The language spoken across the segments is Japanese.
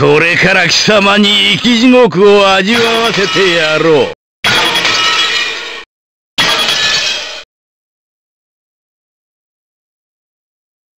これから貴様に生き地獄を味わわせてやろう。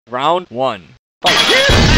Round 1. Fight.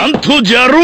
なんと邪ろう。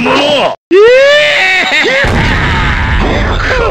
もの。こ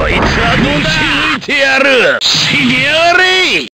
いつはどうだ抜いてやる。死にやれ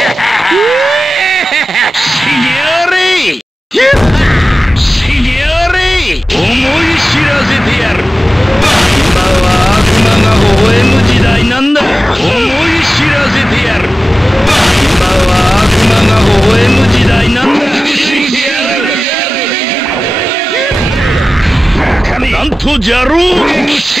なんと邪ろう抜いて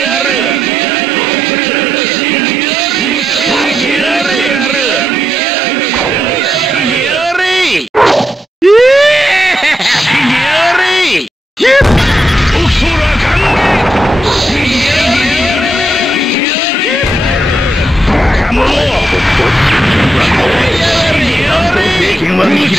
やる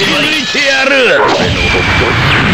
抜いてやる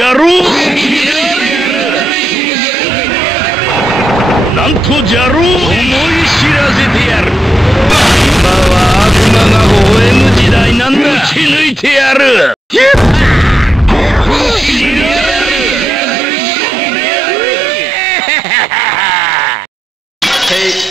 なんとじゃろう。なんとじゃろう。思い知らせてやる。今は悪魔が微笑む時代なんだ。打ち抜いてやる。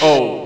KO.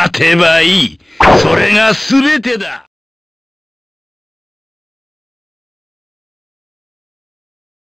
勝てばいい。それが全てだ。